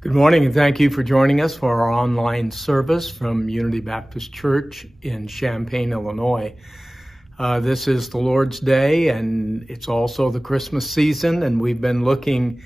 Good morning and thank you for joining us for our online service from Unity Baptist Church in Champaign, Illinois. Uh, this is the Lord's Day and it's also the Christmas season and we've been looking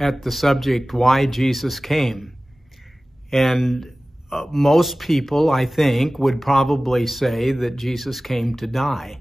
at the subject, why Jesus came. And uh, most people, I think, would probably say that Jesus came to die,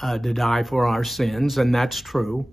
uh, to die for our sins, and that's true.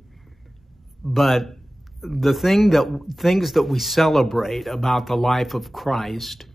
But the thing that things that we celebrate about the life of Christ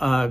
uh,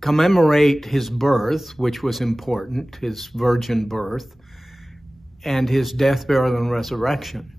commemorate his birth, which was important, his virgin birth, and his death, burial, and resurrection.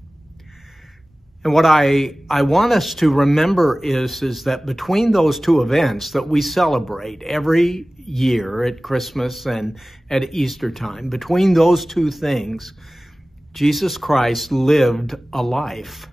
And what I, I want us to remember is, is that between those two events that we celebrate every year at Christmas and at Easter time, between those two things, Jesus Christ lived a life.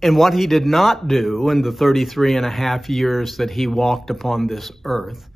And what he did not do in the 33 and a half years that he walked upon this earth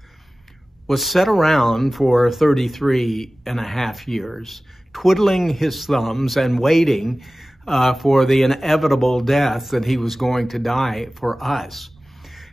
was sit around for 33 and a half years, twiddling his thumbs and waiting uh, for the inevitable death that he was going to die for us.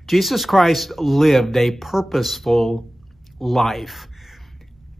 Jesus Christ lived a purposeful life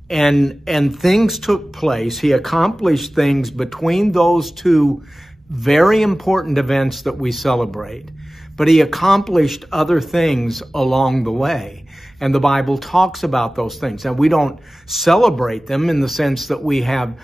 and and things took place. He accomplished things between those two very important events that we celebrate. But he accomplished other things along the way. And the Bible talks about those things. And we don't celebrate them in the sense that we have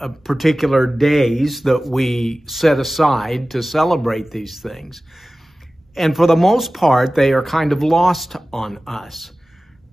uh, particular days that we set aside to celebrate these things. And for the most part, they are kind of lost on us.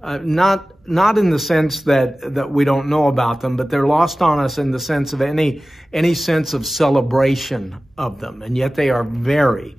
Uh, not not in the sense that that we don't know about them, but they're lost on us in the sense of any any sense of celebration of them, and yet they are very,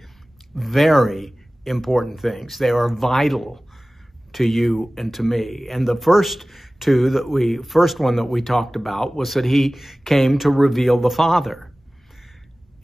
very important things. They are vital to you and to me. And the first two that we first one that we talked about was that he came to reveal the Father,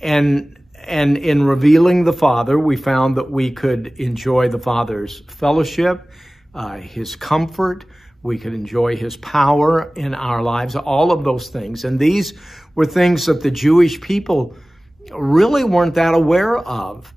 and and in revealing the Father, we found that we could enjoy the Father's fellowship uh, his comfort. We could enjoy his power in our lives, all of those things. And these were things that the Jewish people really weren't that aware of.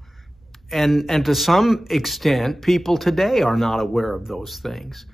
And, and to some extent, people today are not aware of those things.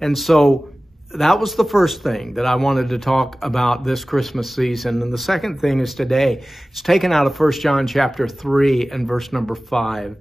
And so that was the first thing that I wanted to talk about this Christmas season. And the second thing is today. It's taken out of 1 John chapter 3 and verse number 5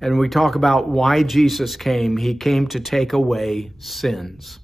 and we talk about why Jesus came. He came to take away sins.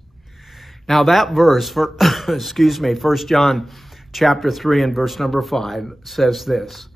Now that verse, for excuse me, First John chapter 3 and verse number 5 says this.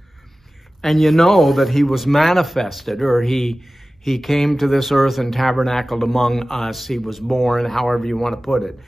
And you know that he was manifested, or he he came to this earth and tabernacled among us. He was born, however you want to put it.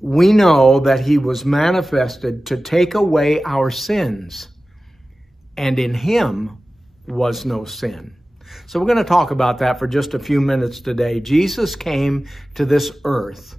We know that he was manifested to take away our sins, and in him was no sin. So we're going to talk about that for just a few minutes today. Jesus came to this earth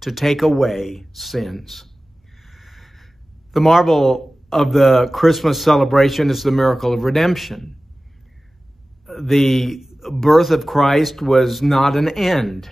to take away sins. The marvel of the Christmas celebration is the miracle of redemption. The birth of Christ was not an end.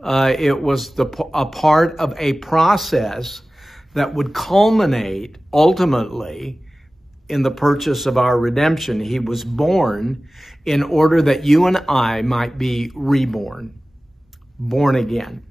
Uh, it was the, a part of a process that would culminate ultimately in the purchase of our redemption. He was born in order that you and I might be reborn, born again.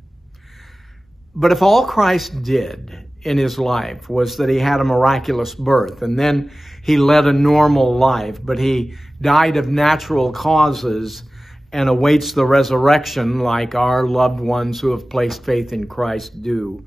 But if all Christ did in his life was that he had a miraculous birth and then he led a normal life, but he died of natural causes and awaits the resurrection like our loved ones who have placed faith in Christ do,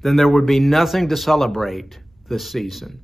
then there would be nothing to celebrate this season.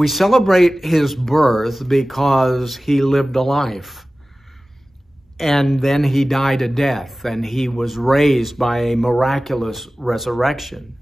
We celebrate his birth because he lived a life. And then he died a death and he was raised by a miraculous resurrection.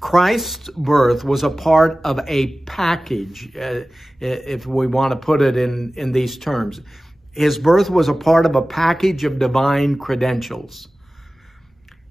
Christ's birth was a part of a package, uh, if we want to put it in, in these terms. His birth was a part of a package of divine credentials.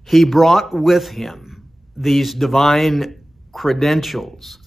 He brought with him these divine credentials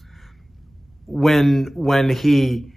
when when he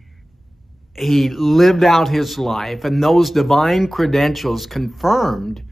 he lived out his life and those divine credentials confirmed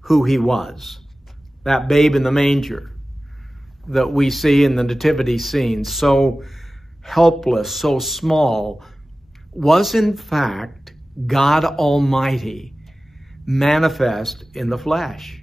who he was that babe in the manger that we see in the nativity scene so helpless, so small, was in fact God Almighty manifest in the flesh.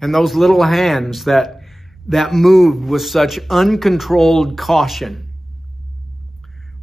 And those little hands that, that moved with such uncontrolled caution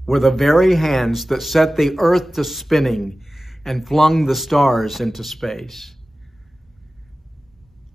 were the very hands that set the earth to spinning and flung the stars into space.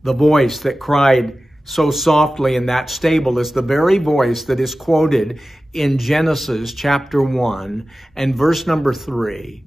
The voice that cried so softly in that stable is the very voice that is quoted in Genesis chapter 1 and verse number 3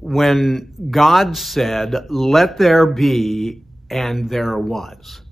when God said, Let there be, and there was.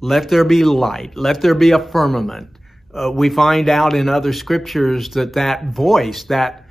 Let there be light. Let there be a firmament. Uh, we find out in other scriptures that that voice, that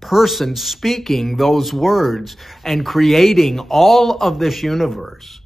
person speaking those words and creating all of this universe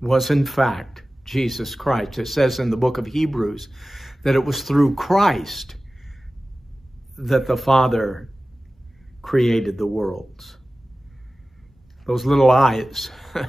was in fact Jesus Christ. It says in the book of Hebrews that it was through Christ that the Father created the worlds. Those little eyes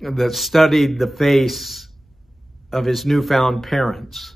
that studied the face of his newfound parents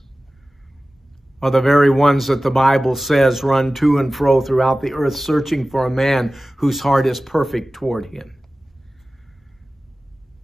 are the very ones that the Bible says run to and fro throughout the earth searching for a man whose heart is perfect toward him.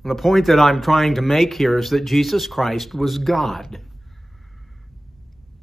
And the point that I'm trying to make here is that Jesus Christ was God.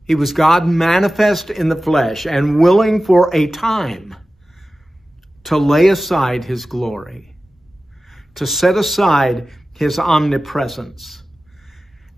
He was God manifest in the flesh and willing for a time to lay aside his glory, to set aside his omnipresence,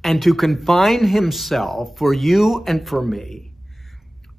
and to confine himself for you and for me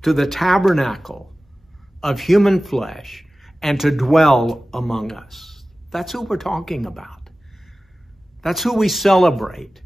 to the tabernacle of human flesh and to dwell among us. That's who we're talking about. That's who we celebrate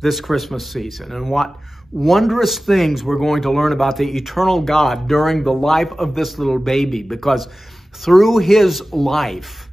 this Christmas season and what wondrous things we're going to learn about the eternal God during the life of this little baby because through his life,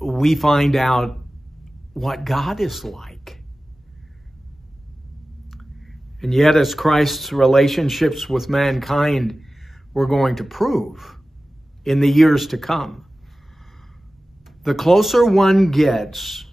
we find out what God is like. And yet, as Christ's relationships with mankind we're going to prove in the years to come, the closer one gets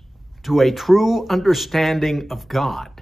to a true understanding of God,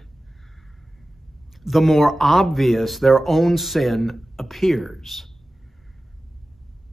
the more obvious their own sin appears.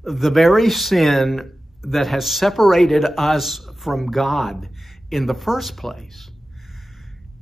The very sin that has separated us from God in the first place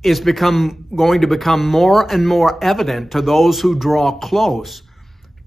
is become going to become more and more evident to those who draw close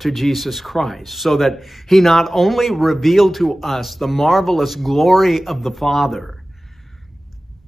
to Jesus Christ so that he not only revealed to us the marvelous glory of the Father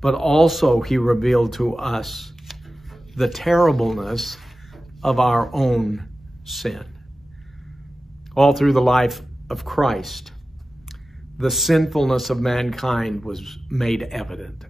but also he revealed to us the terribleness of our own sin. All through the life of Christ, the sinfulness of mankind was made evident.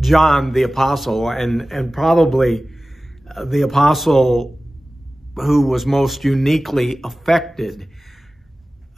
John the apostle, and, and probably uh, the apostle who was most uniquely affected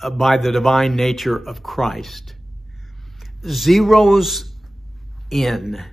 uh, by the divine nature of Christ, zeroes in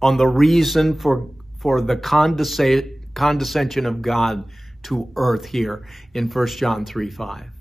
on the reason for, for the condescension of God to earth here in 1 John 3 5.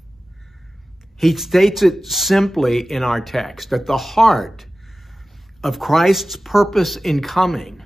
He states it simply in our text that the heart of Christ's purpose in coming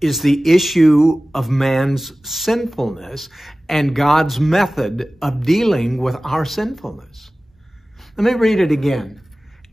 is the issue of man's sinfulness and God's method of dealing with our sinfulness. Let me read it again.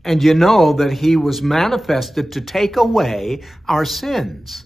And you know that he was manifested to take away our sins.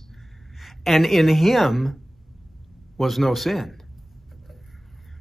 And in him was no sin.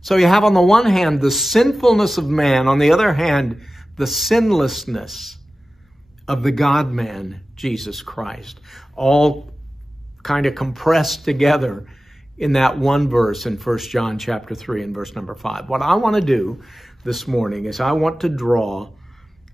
So you have on the one hand the sinfulness of man, on the other hand, the sinlessness of the God man, Jesus Christ, all kind of compressed together in that one verse in 1 John chapter 3 and verse number 5. What I want to do this morning is I want to draw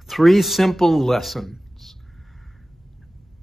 three simple lessons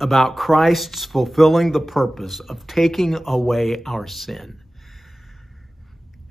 about Christ's fulfilling the purpose of taking away our sin.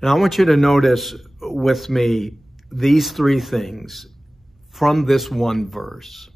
And I want you to notice with me these three things from this one verse.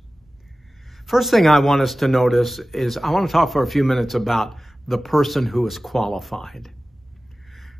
First thing I want us to notice is I want to talk for a few minutes about the person who is qualified.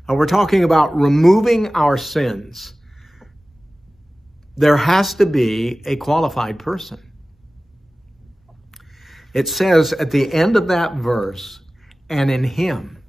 Now we're talking about removing our sins there has to be a qualified person. It says at the end of that verse, and in him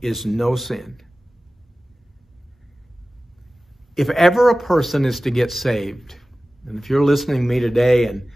is no sin. If ever a person is to get saved, and if you're listening to me today and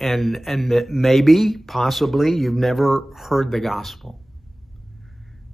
and and maybe possibly you've never heard the gospel.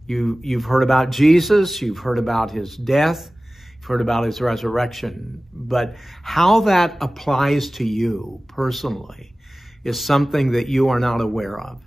You you've heard about Jesus, you've heard about his death, you've heard about his resurrection, but how that applies to you personally is something that you are not aware of.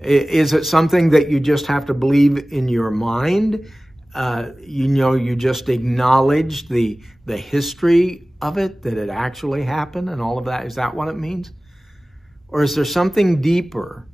Is it something that you just have to believe in your mind? Uh, you know, you just acknowledge the the history of it, that it actually happened, and all of that. Is that what it means, or is there something deeper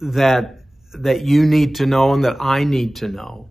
that that you need to know and that I need to know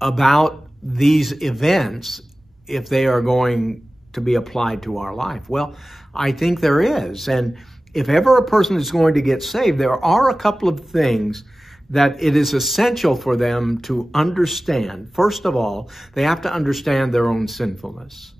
about these events if they are going to be applied to our life? Well, I think there is, and if ever a person is going to get saved, there are a couple of things that it is essential for them to understand. First of all, they have to understand their own sinfulness.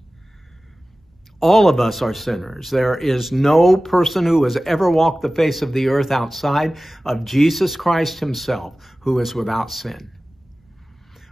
All of us are sinners. There is no person who has ever walked the face of the earth outside of Jesus Christ himself who is without sin.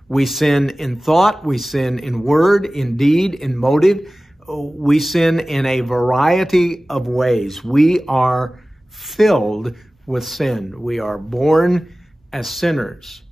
We sin in thought, we sin in word, in deed, in motive. We sin in a variety of ways. We are filled with sin. We are born as sinners,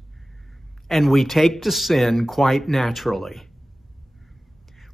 and we take to sin quite naturally.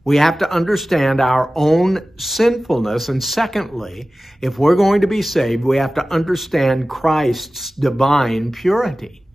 We have to understand our own sinfulness. And secondly, if we're going to be saved, we have to understand Christ's divine purity.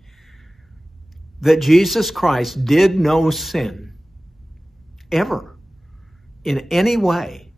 That Jesus Christ did no sin ever in any way.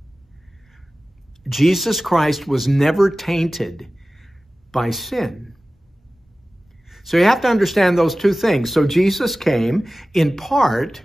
Jesus Christ was never tainted by sin. So you have to understand those two things. So Jesus came in part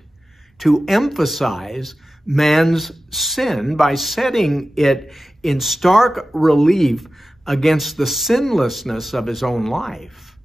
to emphasize man's sin by setting it in stark relief against the sinlessness of his own life.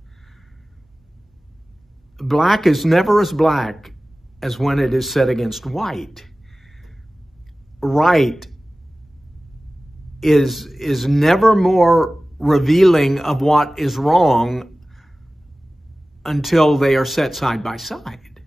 Black is never as black as when it is set against white. Right is, is never more revealing of what is wrong until they are set side by side.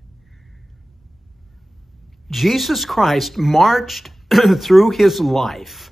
Jesus Christ marched through his life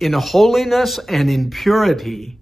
in holiness and in purity,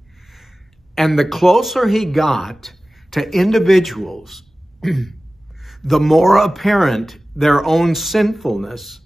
and the closer he got to individuals, the more apparent their own sinfulness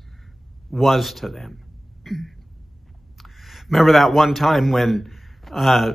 was to them. Remember that one time when uh,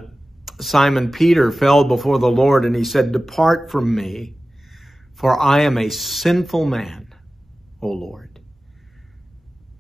Simon Peter fell before the Lord and he said, Depart from me, for I am a sinful man, O Lord.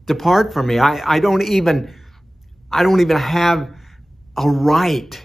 Depart from me. I, I don't even, I don't even have a right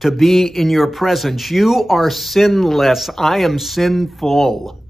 to be in your presence. You are sinless. I am sinful.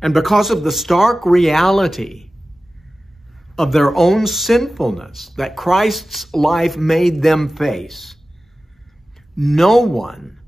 And because of the stark reality of their own sinfulness that Christ's life made them face, no one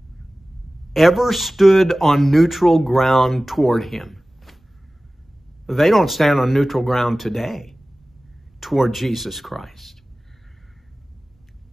ever stood on neutral ground toward him. They don't stand on neutral ground today toward Jesus Christ.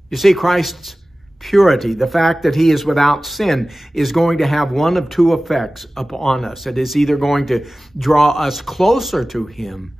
You see, Christ's purity, the fact that he is without sin, is going to have one of two effects upon us. It is either going to draw us closer to him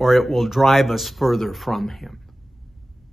or it will drive us further from him.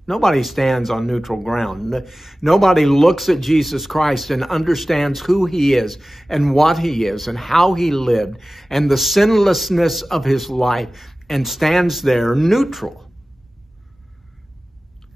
Nobody stands on neutral ground. Nobody looks at Jesus Christ and understands who he is and what he is and how he lived and the sinlessness of his life and stands there neutral.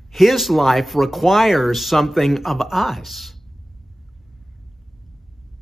His life requires something of us.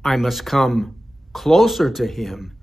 I must come closer to him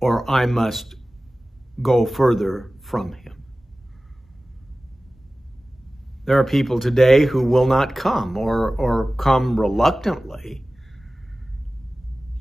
or I must go further from him. There are people today who will not come or, or come reluctantly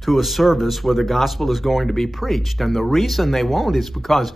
to a service where the gospel is going to be preached. And the reason they won't is because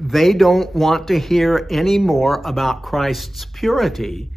they don't want to hear any more about Christ's purity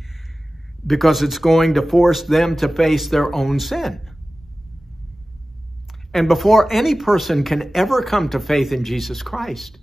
because it's going to force them to face their own sin. And before any person can ever come to faith in Jesus Christ,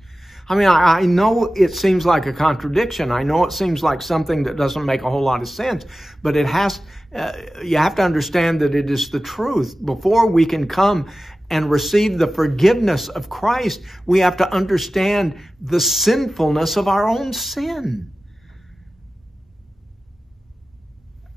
I mean, I, I, know it seems like a contradiction. I know it seems like something that doesn't make a whole lot of sense, but it has, uh, you have to understand that it is the truth. Before we can come and receive the forgiveness of Christ, we have to understand the sinfulness of our own sin.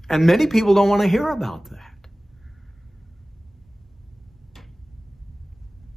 And many people don't want to hear about that.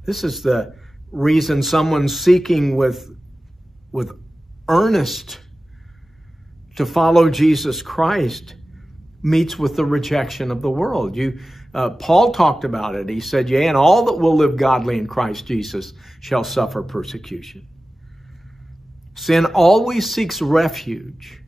This is the reason someone seeking with, with earnest to follow Jesus Christ meets with the rejection of the world. You, uh, Paul talked about it. He said, Yea, and all that will live godly in Christ Jesus shall suffer persecution. Sin always seeks refuge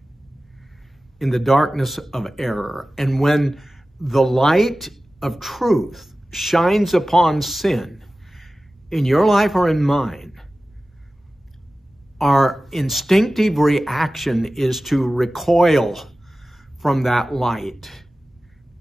in the darkness of error. And when the light of truth shines upon sin, in your life or in mine, our instinctive reaction is to recoil from that light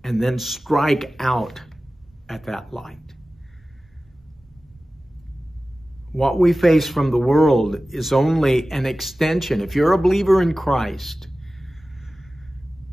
and then strike out at that light. What we face from the world is only an extension. If you're a believer in Christ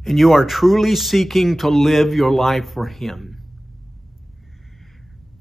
and you are truly seeking to live your life for Him,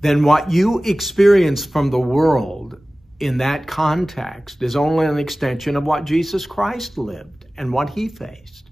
then what you experience from the world in that context is only an extension of what Jesus Christ lived and what he faced.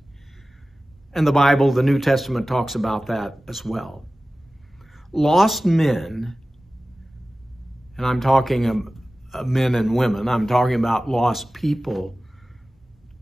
And the Bible, the New Testament, talks about that as well. Lost men, and I'm talking of men and women, I'm talking about lost people,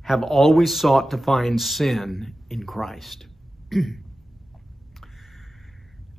have always sought to find sin in Christ.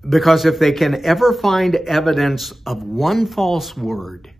Because if they can ever find evidence of one false word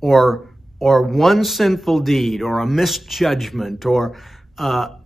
or, or one sinful deed or a misjudgment or uh,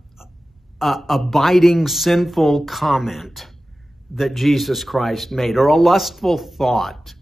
a, a biting sinful comment that Jesus Christ made or a lustful thought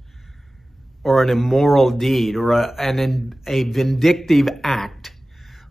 or an immoral deed or a, an, a vindictive act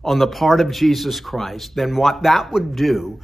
on the part of Jesus Christ, then what that would do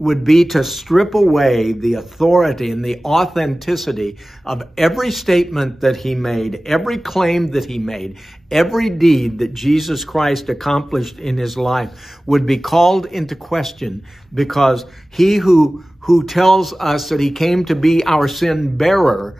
would be to strip away the authority and the authenticity of every statement that he made, every claim that he made, every deed that Jesus Christ accomplished in his life would be called into question because he who, who tells us that he came to be our sin bearer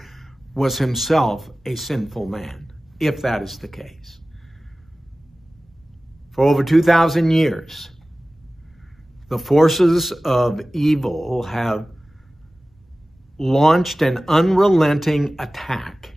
was himself a sinful man, if that is the case. For over 2,000 years, the forces of evil have launched an unrelenting attack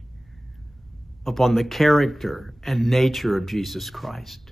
upon the character and nature of Jesus Christ.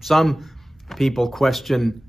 Some people question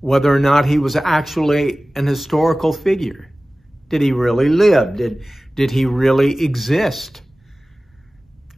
whether or not he was actually an historical figure. Did he really live? Did, did he really exist?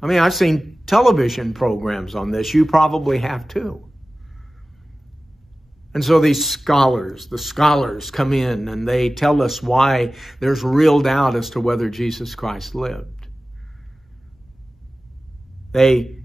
I mean, I've seen television programs on this. You probably have too. And so these scholars, the scholars come in and they tell us why there's real doubt as to whether Jesus Christ lived. They,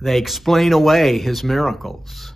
they explain away his miracles.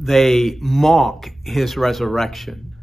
They mock his resurrection.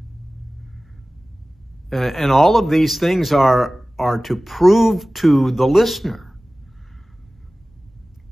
And all of these things are, are to prove to the listener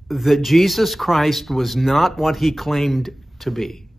that Jesus Christ was not what he claimed to be.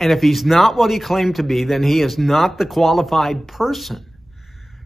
And if he's not what he claimed to be, then he is not the qualified person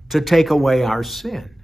to take away our sin.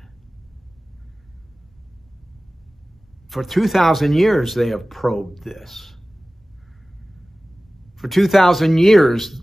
For 2,000 years, they have probed this. For 2,000 years,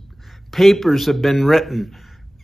papers have been written,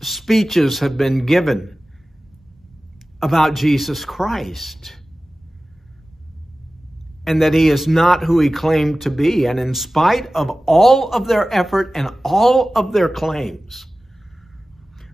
speeches have been given about Jesus Christ and that he is not who he claimed to be. And in spite of all of their effort and all of their claims,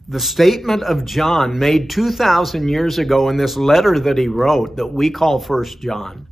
the statement of John made 2,000 years ago in this letter that he wrote that we call First John,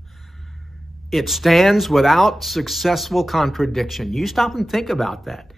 it stands without successful contradiction. You stop and think about that.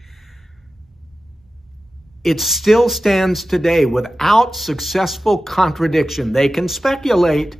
It still stands today without successful contradiction. They can speculate,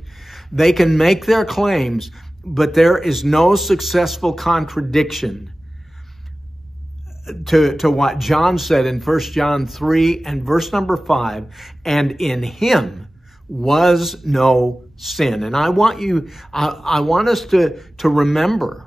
they can make their claims, but there is no successful contradiction to, to what John said in 1 John 3 and verse number 5. And in him was no sin. And I want you, I, I want us to, to remember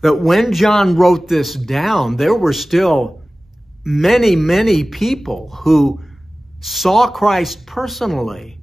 that when John wrote this down, there were still many, many people who saw Christ personally,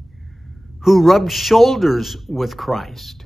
who rubbed shoulders with Christ,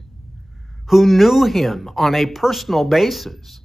who knew him on a personal basis.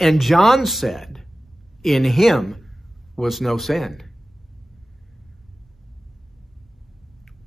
And John said, in him was no sin.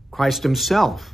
Christ himself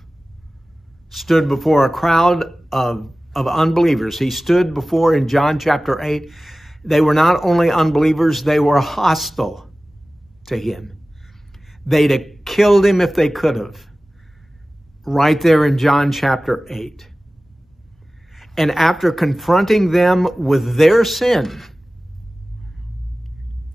stood before a crowd of, of unbelievers. He stood before in John chapter 8. They were not only unbelievers, they were hostile to him. They'd have killed him if they could have. Right there in John chapter 8. And after confronting them with their sin,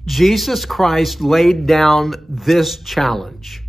Jesus Christ laid down this challenge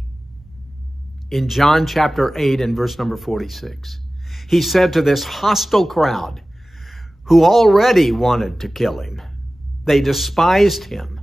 in John chapter 8 and verse number 46. He said to this hostile crowd who already wanted to kill him, they despised him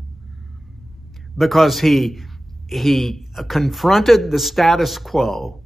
because he, he confronted the status quo.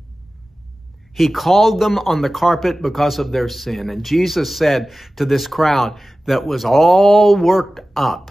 He called them on the carpet because of their sin. And Jesus said to this crowd that was all worked up,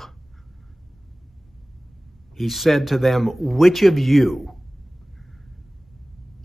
He said to them, Which of you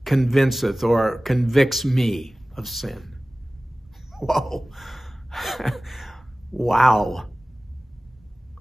convinceth or convicts me of sin. Whoa. wow.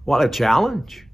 What a challenge.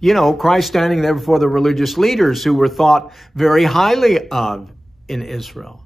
You know, Christ standing there before the religious leaders who were thought very highly of in Israel.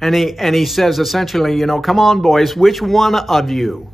And he, and he says essentially, you know, come on, boys, which one of you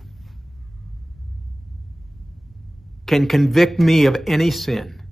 can convict me of any sin.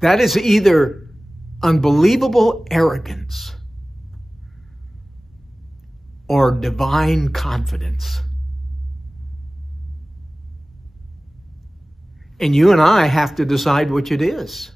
That is either unbelievable arrogance or divine confidence. And you and I have to decide which it is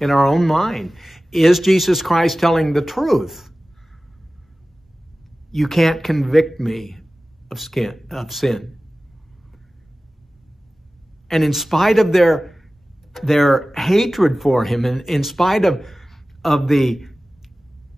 in our own mind. Is Jesus Christ telling the truth? You can't convict me of, skin, of sin. And in spite of their, their hatred for him, and in spite of, of the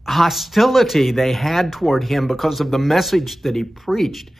hostility they had toward him because of the message that he preached,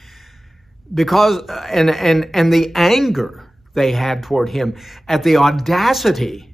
because, and, and, and the anger they had toward him at the audacity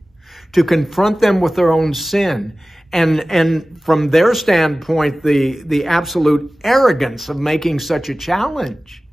to confront them with their own sin. And and from their standpoint the the absolute arrogance of making such a challenge.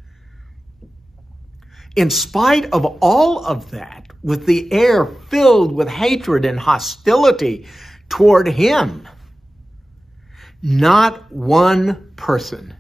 In spite of all of that, with the air filled with hatred and hostility toward him, not one person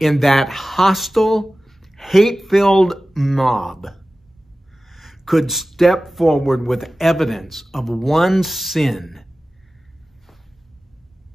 in that hostile, hate filled mob could step forward with evidence of one sin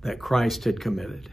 that Christ had committed.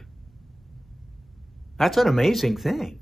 That's an amazing thing.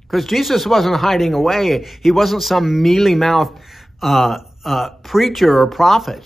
Because Jesus wasn't hiding away. He wasn't some mealy mouthed uh, uh, preacher or prophet.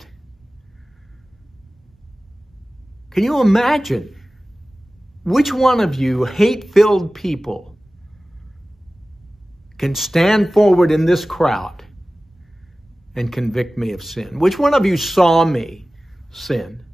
Can you imagine which one of you hate filled people can stand forward in this crowd and convict me of sin? Which one of you saw me sin?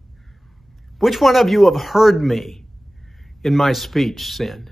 Which one of you have heard me in my speech sin?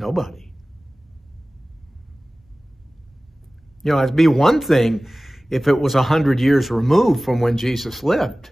Nobody. You know, it'd be one thing if it was a hundred years removed from when Jesus lived.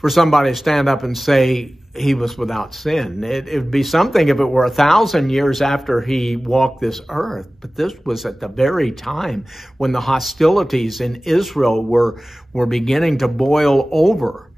For somebody to stand up and say he was without sin. It, would be something if it were a thousand years after he walked this earth. But this was at the very time when the hostilities in Israel were, were beginning to boil over.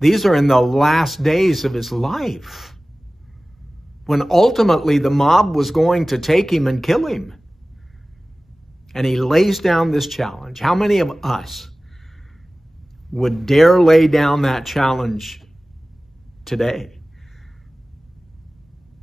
These are in the last days of his life when ultimately the mob was going to take him and kill him. And he lays down this challenge. How many of us would dare lay down that challenge today?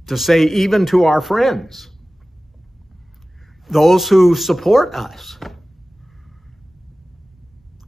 To say, even to our friends, those who support us.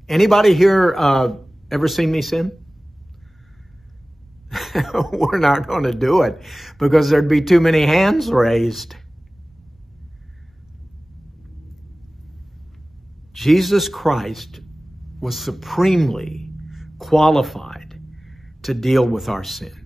Anybody here uh, ever seen me sin? we're not going to do it because there'd be too many hands raised. Jesus Christ was supremely qualified to deal with our sin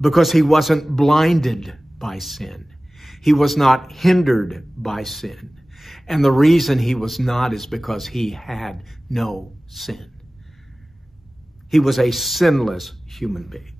because he wasn't blinded by sin. He was not hindered by sin. And the reason he was not is because he had no sin. He was a sinless human being.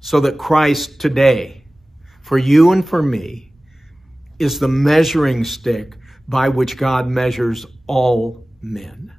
So that Christ today, for you and for me, is the measuring stick by which God measures all men.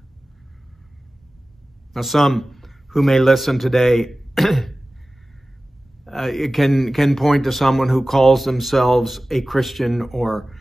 Now, some who may listen today uh, can can point to someone who calls themselves a Christian or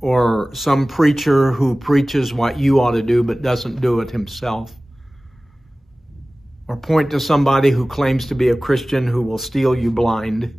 or some preacher who preaches what you ought to do but doesn't do it himself. Or point to somebody who claims to be a Christian who will steal you blind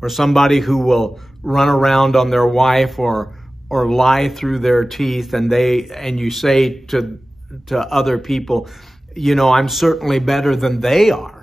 or somebody who will run around on their wife or or lie through their teeth and they and you say to to other people you know i'm certainly better than they are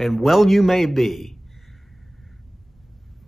and well you may be.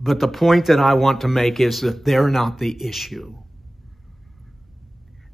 But the point that i want to make is that they're not the issue.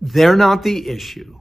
They're not the issue.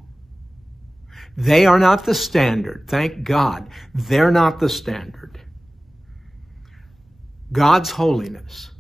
They are not the standard. Thank god. They're not the standard. God's holiness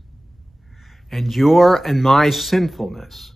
and your and my sinfulness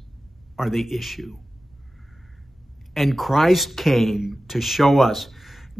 are the issue. And Christ came to show us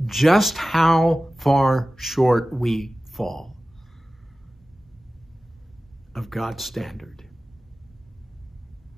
just how far short we fall of God's standard.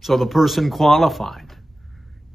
So the person qualified.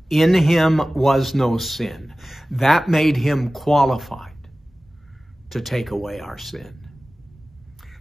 In him was no sin. That made him qualified to take away our sin.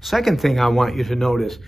Second thing I want you to notice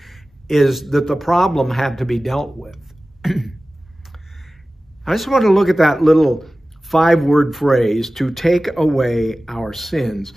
is that the problem had to be dealt with. I just want to look at that little five word phrase to take away our sins.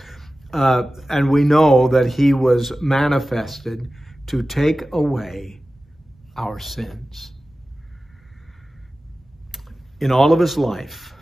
Uh, and we know that he was manifested to take away our sins. In all of his life,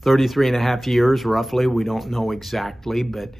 33 and a half years roughly, we don't know exactly, but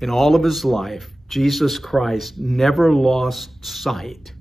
in all of his life, Jesus Christ never lost sight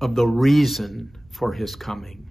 of the reason for his coming.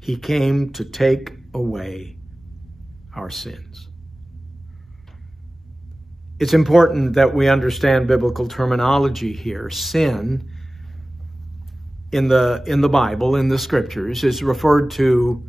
He came to take away our sins. It's important that we understand biblical terminology here. Sin in the in the Bible, in the scriptures, is referred to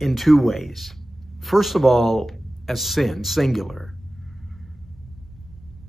in two ways. First of all, as sin, singular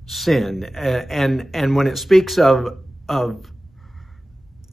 sin. And, and when it speaks of, of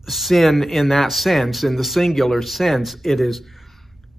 sin in that sense, in the singular sense, it is,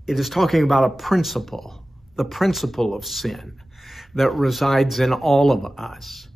it is talking about a principle, the principle of sin that resides in all of us.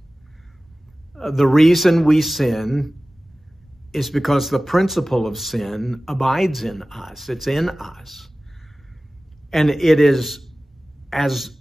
The reason we sin is because the principle of sin abides in us. It's in us. And it is as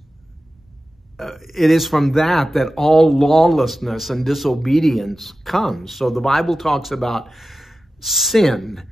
uh, it is from that that all lawlessness and disobedience comes. So the Bible talks about sin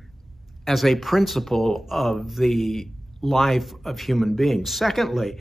as a principle of the life of human beings. Secondly,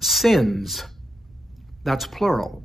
sins, that's plural.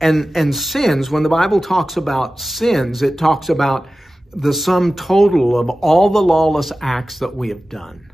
And, and sins, when the Bible talks about sins, it talks about the sum total of all the lawless acts that we have done.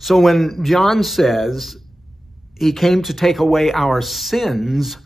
So when John says he came to take away our sins,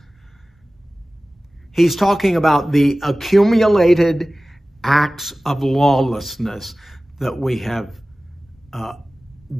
he's talking about the accumulated acts of lawlessness that we have uh,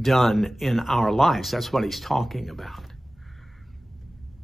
done in our lives. That's what he's talking about.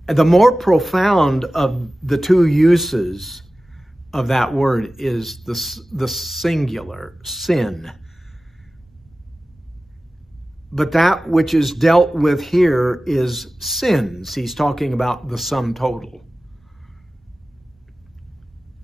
And the more profound of the two uses of that word is the, the singular, sin. But that which is dealt with here is sins. He's talking about the sum total.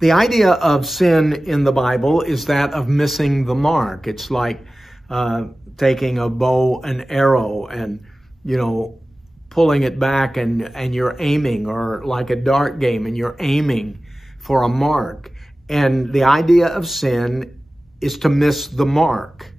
The idea of sin in the Bible is that of missing the mark. It's like uh, taking a bow and arrow and, you know, pulling it back and, and you're aiming, or like a dart game and you're aiming for a mark. And the idea of sin is to miss the mark.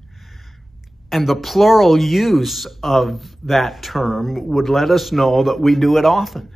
And the plural use of that term would let us know that we do it often.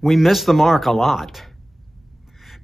We miss the mark a lot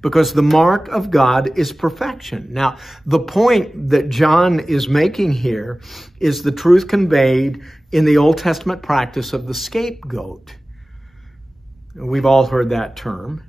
because the mark of God is perfection. Now, the point that John is making here is the truth conveyed in the Old Testament practice of the scapegoat. We've all heard that term.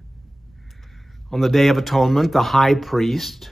On the Day of Atonement, the high priest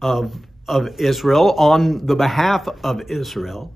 of, of Israel, on the behalf of Israel,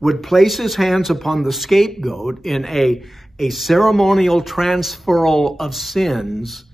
would place his hands upon the scapegoat in a, a ceremonial transferal of sins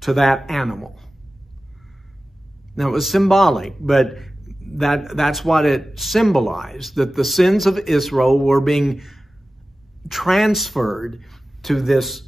to that animal. Now, it was symbolic, but that, that's what it symbolized, that the sins of Israel were being transferred to this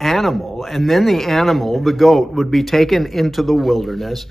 animal, and then the animal, the goat, would be taken into the wilderness,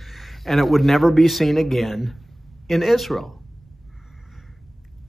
and it would never be seen again in Israel.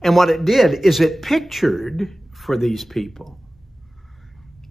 And what it did is it pictured for these people,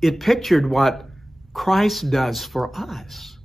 it pictured what Christ does for us.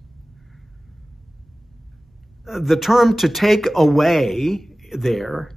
The term to take away there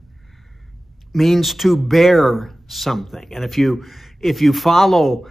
means to bear something. And if you if you follow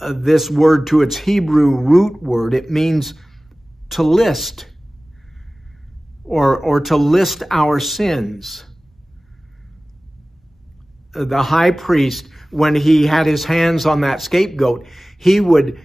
uh, this word to its Hebrew root word, it means to list or, or to list our sins. The high priest, when he had his hands on that scapegoat, he would,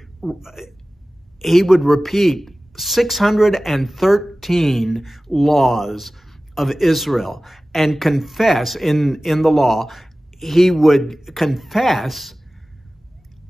he would repeat 613 laws of Israel and confess in, in the law, he would confess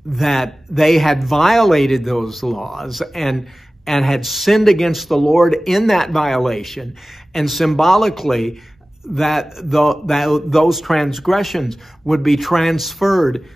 that they had violated those laws and and had sinned against the Lord in that violation, and symbolically that, the, that those transgressions would be transferred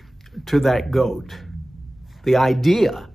to that goat. The idea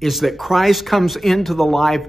is that Christ comes into the life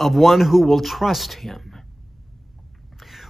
of one who will trust him,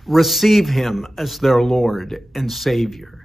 receive him as their Lord and Savior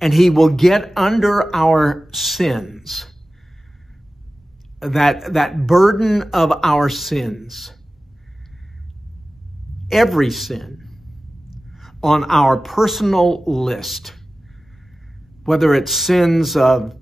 and he will get under our sins. That, that burden of our sins, every sin on our personal list, whether it's sins of,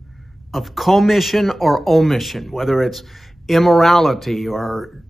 of commission or omission, whether it's immorality or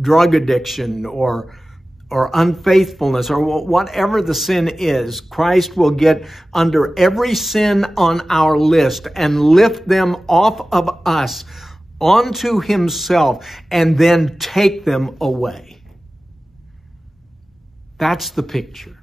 drug addiction or or unfaithfulness or whatever the sin is, Christ will get under every sin on our list and lift them off of us onto himself and then take them away. That's the picture.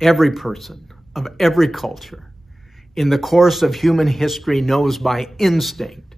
Every person of every culture in the course of human history knows by instinct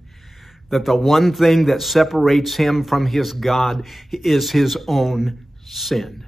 that the one thing that separates him from his God is his own sin.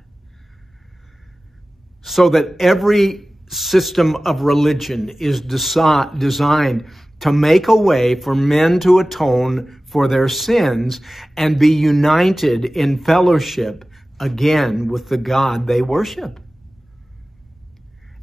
So that every system of religion is desi- designed to make a way for men to atone for their sins and be united in fellowship again with the God they worship.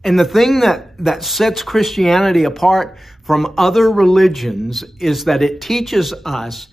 And the thing that, that sets Christianity apart from other religions is that it teaches us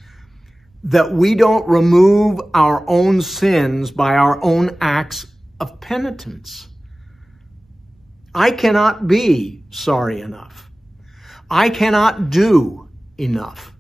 that we don't remove our own sins by our own acts of penitence. I cannot be sorry enough. I cannot do enough.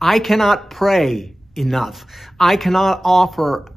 I cannot pray enough. I cannot offer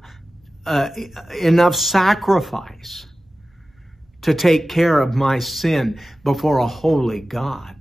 uh, enough sacrifice to take care of my sin before a holy God.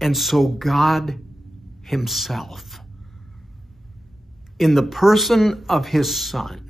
And so God himself, in the person of his son,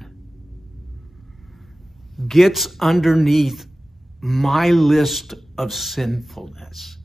gets underneath my list of sinfulness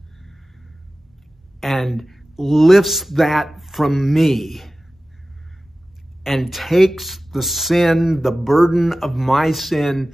and lifts that from me and takes the sin, the burden of my sin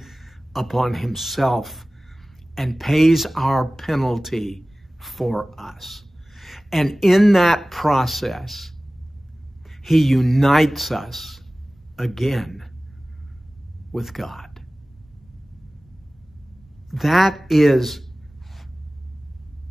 upon himself and pays our penalty for us. And in that process, he unites us again with God. That is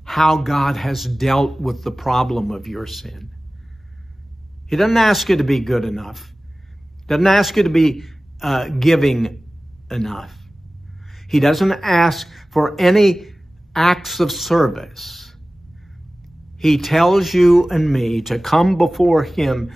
how God has dealt with the problem of your sin. He doesn't ask you to be good enough. Doesn't ask you to be uh, giving enough. He doesn't ask for any acts of service. He tells you and me to come before Him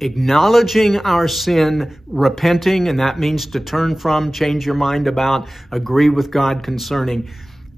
acknowledging our sin, repenting, and that means to turn from, change your mind about, agree with God concerning,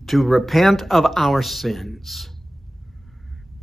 to repent of our sins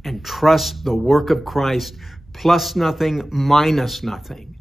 and trust the work of Christ plus nothing, minus nothing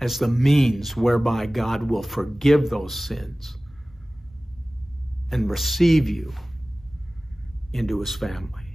as the means whereby God will forgive those sins and receive you into his family.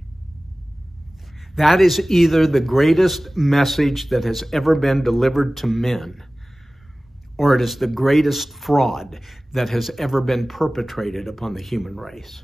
That is either the greatest message that has ever been delivered to men, or it is the greatest fraud that has ever been perpetrated upon the human race.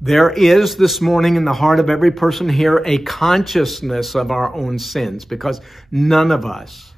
There is this morning in the heart of every person here a consciousness of our own sins because none of us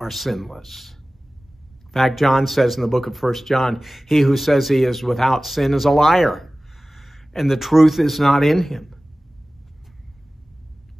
are sinless. In fact, John says in the book of First John, he who says he is without sin is a liar and the truth is not in him.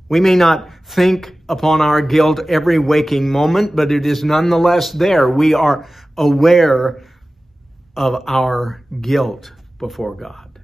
We may not think upon our guilt every waking moment, but it is nonetheless there. We are aware of our guilt before God.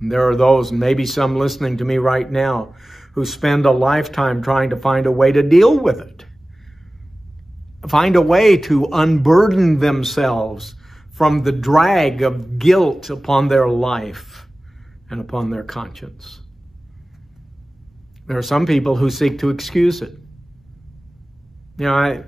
And there are those, maybe some listening to me right now, who spend a lifetime trying to find a way to deal with it. Find a way to unburden themselves from the drag of guilt upon their life and upon their conscience. There are some people who seek to excuse it. You know, I,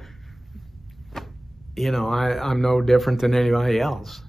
you know, I, I'm no different than anybody else.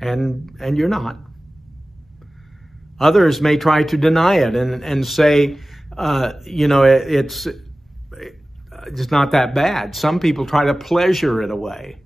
And, and you're not. Others may try to deny it and, and say, uh, you know, it, it's, it's not that bad. Some people try to pleasure it away.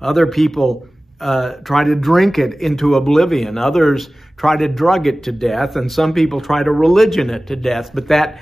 Other people uh, try to drink it into oblivion. Others try to drug it to death. And some people try to religion it to death. But that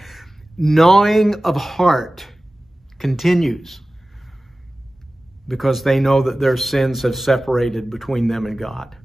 gnawing of heart continues because they know that their sins have separated between them and God.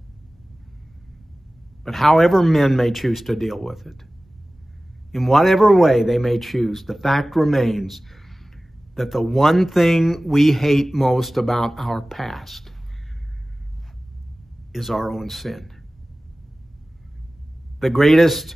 But however men may choose to deal with it, in whatever way they may choose, the fact remains that the one thing we hate most about our past is our own sin. The greatest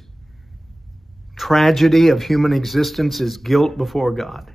tragedy of human existence is guilt before God.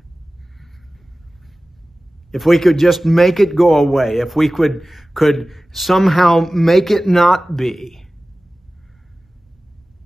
If we could just make it go away, if we could, could somehow make it not be,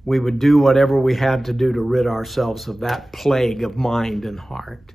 we would do whatever we had to do to rid ourselves of that plague of mind and heart.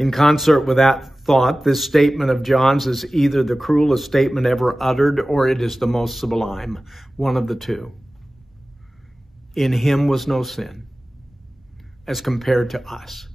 In concert with that thought, this statement of John's is either the cruelest statement ever uttered or it is the most sublime, one of the two. In him was no sin as compared to us.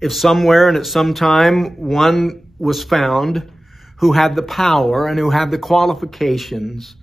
If somewhere and at some time one was found who had the power and who had the qualifications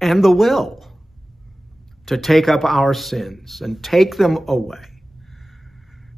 and the will to take up our sins and take them away,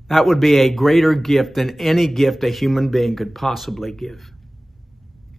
that would be a greater gift than any gift a human being could possibly give.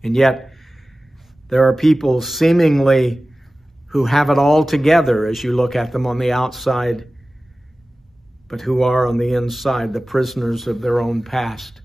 And yet, there are people seemingly who have it all together as you look at them on the outside, but who are on the inside the prisoners of their own past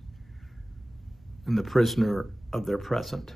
and the prisoner of their present.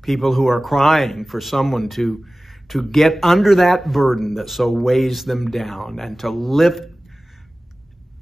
People who are crying for someone to, to get under that burden that so weighs them down and to lift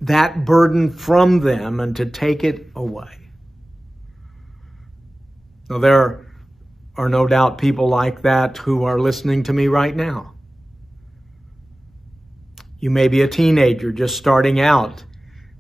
that burden from them and to take it away. Now, there are no doubt people like that who are listening to me right now. You may be a teenager just starting out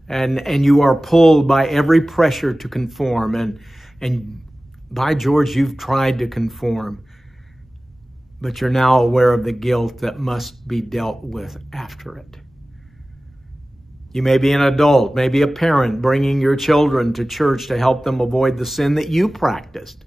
and, and you are pulled by every pressure to conform and, and by George, you've tried to conform, but you're now aware of the guilt that must be dealt with after it. You may be an adult, maybe a parent bringing your children to church to help them avoid the sin that you practiced,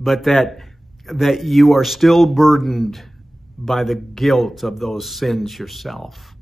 but that, that you are still burdened by the guilt of those sins yourself.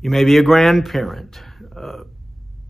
You may be a grandparent, uh,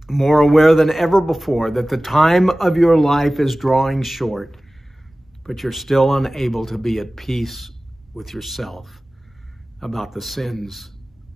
more aware than ever before that the time of your life is drawing short, but you're still unable to be at peace with yourself about the sins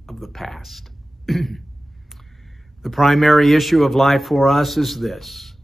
of the past. the primary issue of life for us is this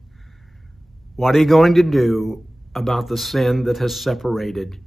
What are you going to do about the sin that has separated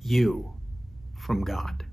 you from God?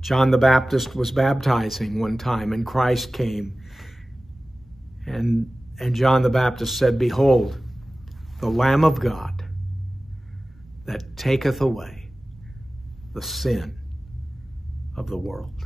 John the Baptist was baptizing one time, and Christ came. And, and John the Baptist said, Behold, the Lamb of God that taketh away the sin of the world.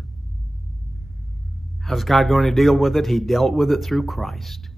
How's God going to deal with it? He dealt with it through Christ.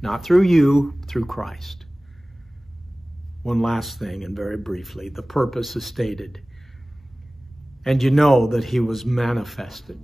Not through you, through Christ. One last thing, and very briefly, the purpose is stated and you know that he was manifested.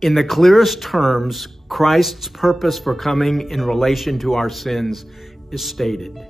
In the clearest terms, Christ's purpose for coming in relation to our sins is stated.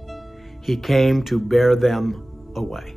He came to bear them away.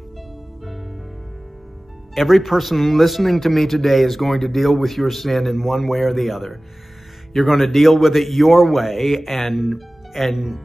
Every person listening to me today is going to deal with your sin in one way or the other. You're going to deal with it your way and and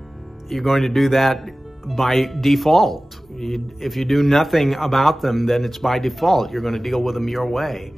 you're going to do that by default. if you do nothing about them, then it's by default. You're going to deal with them your way,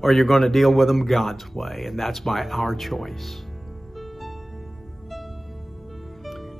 or you're going to deal with them God's way, and that's by our choice.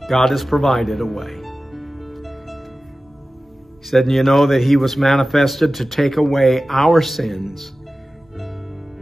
God has provided a way. Said, You know that He was manifested to take away our sins,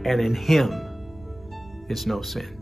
and in Him is no sin.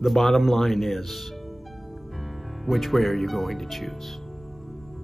The bottom line is, which way are you going to choose?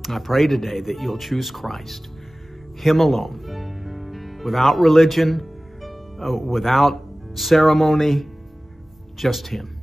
I pray today that you'll choose Christ, Him alone, without religion, uh, without ceremony, just Him.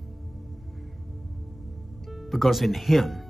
Because in Him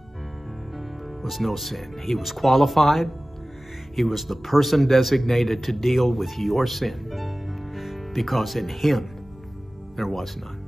was no sin. He was qualified, He was the person designated to deal with your sin, because in Him there was none.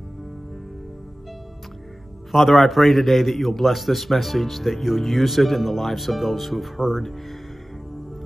Father, I pray today that you'll bless this message, that you'll use it in the lives of those who've heard,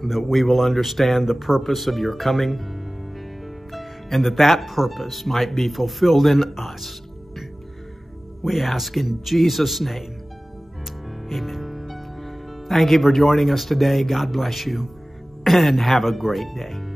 that we will understand the purpose of your coming, and that that purpose might be fulfilled in us. We ask in Jesus' name. Amen. Thank you for joining us today. God bless you, and have a great day.